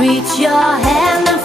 Reach your hand